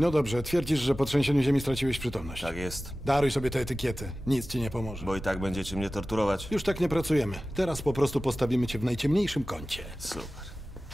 No dobrze, twierdzisz, że po trzęsieniu ziemi straciłeś przytomność. Tak jest. Daruj sobie tę etykietę, nic ci nie pomoże. Bo i tak będziecie mnie torturować. Już tak nie pracujemy. Teraz po prostu postawimy cię w najciemniejszym kącie. Super.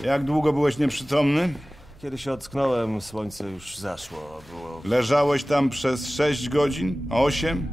Jak długo byłeś nieprzytomny? Kiedy się ocknąłem, słońce już zaszło. Było Leżałeś tam przez 6 godzin? 8?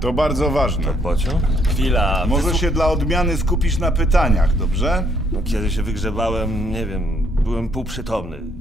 To bardzo ważne. pociąg? Chwila. Może wysłu- się dla odmiany skupisz na pytaniach, dobrze? Kiedy się wygrzebałem, nie wiem, byłem półprzytomny.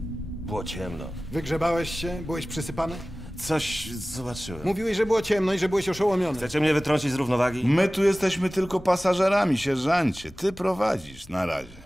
Było ciemno. Wygrzebałeś się? Byłeś przysypany? Coś zobaczyłem. Mówiłeś, że było ciemno i że byłeś oszołomiony. Chcecie mnie wytrącić z równowagi? My tu jesteśmy tylko pasażerami, sierżancie. Ty prowadzisz na razie.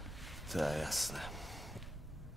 Tak, jasne.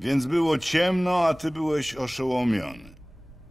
Więc było ciemno, a ty byłeś oszołomiony.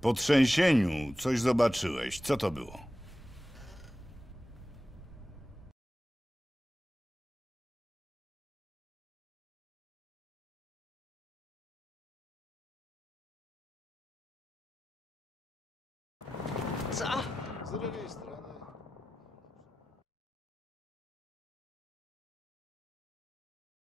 Po trzęsieniu coś zobaczyłeś. Co to było?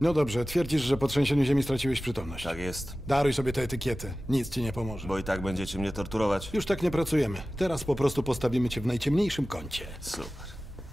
No dobrze, twierdzisz, że po trzęsieniu ziemi straciłeś przytomność. Tak jest. Daruj sobie tę etykietę, nic ci nie pomoże. Bo i tak będziecie mnie torturować. Już tak nie pracujemy. Teraz po prostu postawimy cię w najciemniejszym kącie. Super.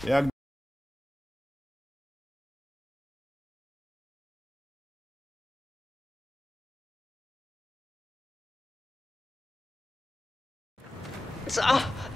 Jak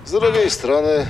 Z drugiej strony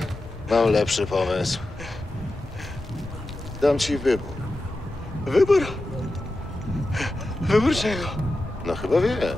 mam lepszy pomysł. Dam ci wybór. Wybór? Wybór czego? No chyba wiesz.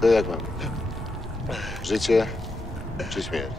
To jak mam? Życie czy śmierć?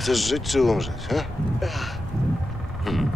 Chcesz żyć czy umrzeć, he? Hmm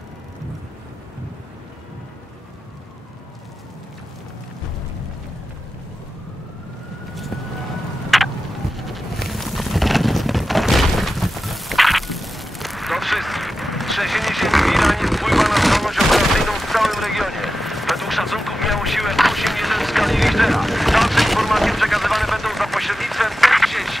wszystkich. Trzęsienie ziemi w Iranie wpływa na zdolność operacyjną w całym regionie. Według szacunków miało siłę 8.1 w skali Richtera. Dalsze informacje przekazywane będą za pośrednictwem tej sieci.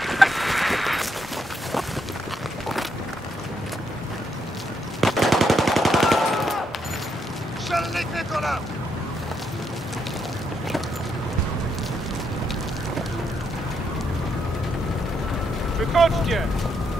Wychodźcie!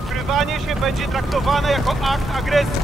Ukrywanie się będzie traktowane jako akt agresji.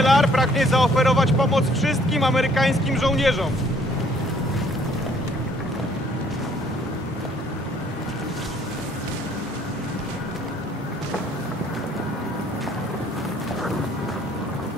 PLR pragnie zaoferować pomoc wszystkim amerykańskim żołnierzom.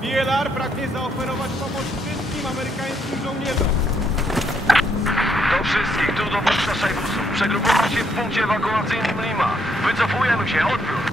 PLR pragnie zaoferować pomoc wszystkim amerykańskim żołnierzom. Do wszystkich, tu dowódca Szajbusu. Przegrupować się w punkcie ewakuacyjnym Lima. Wycofujemy się, odbiór.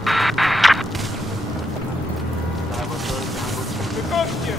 Wychodźcie!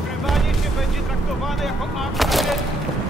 Ukrywanie się będzie traktowane jako akt agresji.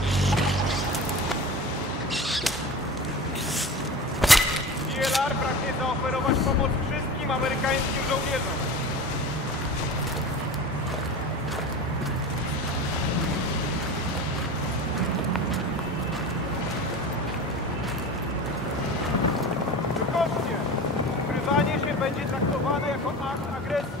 będzie traktowane jako akt agresji.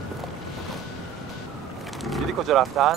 دیدی کجا رفتن؟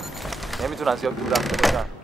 نمیتونن زیاد دور رفته باشن Macie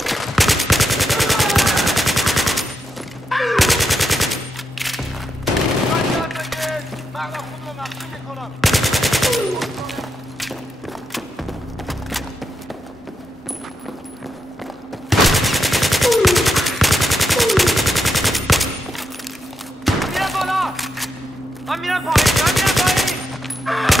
Olha a mina correndo, a mina correndo!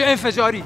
چه انفجاری؟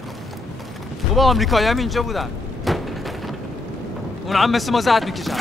بابا آمریکایی هم اینجا بودن. اونا هم مثل ما زد می‌کشن.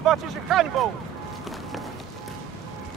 ukrywacie się hańbą!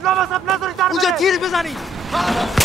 Dla was nadzór i Udzie tiry bزنید!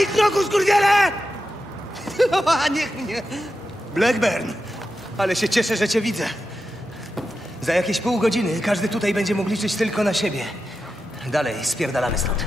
Ani kroku, skurwiele! A niech mnie. Blackburn, ale się cieszę, że cię widzę. Za jakieś pół godziny każdy tutaj będzie mógł liczyć tylko na siebie. Dalej, spierdalamy stąd.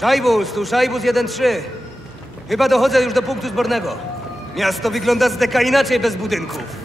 Szajbus, tu Szajbus 1-3. Chyba dochodzę już do punktu zbornego. Miasto wygląda zdeka inaczej bez budynków.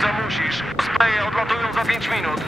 To musisz. Speje odlatują za 5 minut.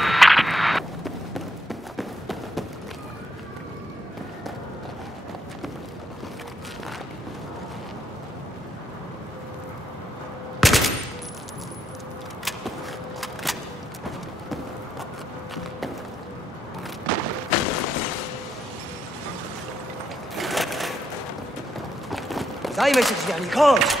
Zajmę się drzwiami, chodź!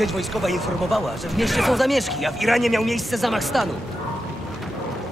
Sieć wojskowa informowała, że w mieście są zamieszki, a w Iranie miał miejsce zamach stanu.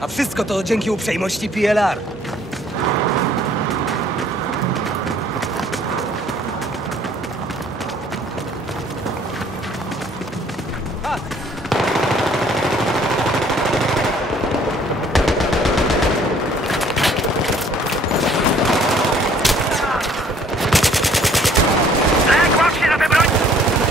A wszystko to dzięki uprzejmości PLR.